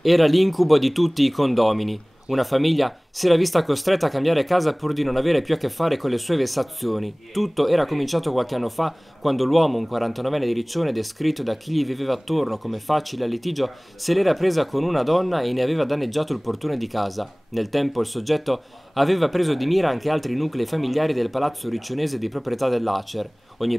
Era l'incubo di tutti i condomini. Una famiglia si era vista costretta a cambiare casa pur di non avere più a che fare con le sue vessazioni. Tutto era cominciato qualche anno fa, quando l'uomo, un 49enne di Riccione, descritto da chi gli viveva attorno come facile a litigio, se l'era presa con una donna e ne aveva danneggiato il portone di casa. Nel tempo il soggetto aveva preso di mira anche altri nuclei familiari del palazzo riccionese di proprietà dell'Acer. Ogni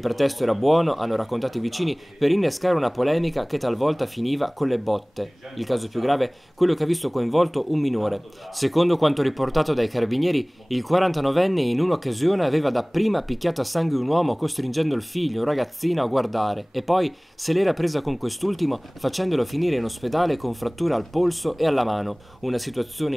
pretesto era buono, hanno raccontato i vicini, per innescare una polemica che talvolta finiva con le botte. Il caso più grave, quello che ha visto coinvolto un minore. Secondo quanto riportato dai carabinieri, il 49enne in un'occasione aveva dapprima picchiato a sangue un uomo costringendo il figlio, un ragazzino, a guardare e poi se l'era presa con quest'ultimo facendolo finire in ospedale con frattura al polso e alla mano. Una situazione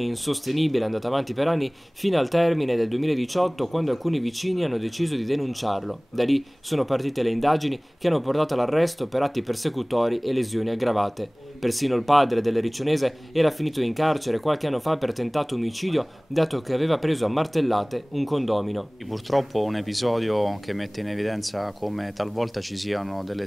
insostenibile andata avanti per anni fino al termine del 2018 quando alcuni vicini hanno deciso di denunciarlo. Da lì sono partite le indagini che hanno portato all'arresto per atti persecutori e lesioni aggravate. Persino il padre del riccionese era finito in carcere qualche anno fa per tentato omicidio dato che aveva preso a martellate un condomino. Purtroppo un episodio che mette in evidenza come talvolta ci siano delle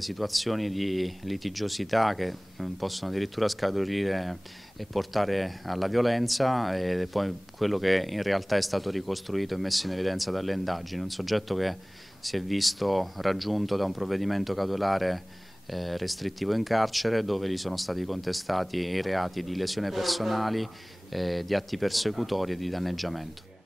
situazioni di litigiosità che mm, possono addirittura scaturire e portare alla violenza è poi quello che in realtà è stato ricostruito e messo in evidenza dalle indagini, un soggetto che si è visto raggiunto da un provvedimento cautelare eh, restrittivo in carcere dove gli sono stati contestati i reati di lesione personali, eh, di atti persecutori e di danneggiamento.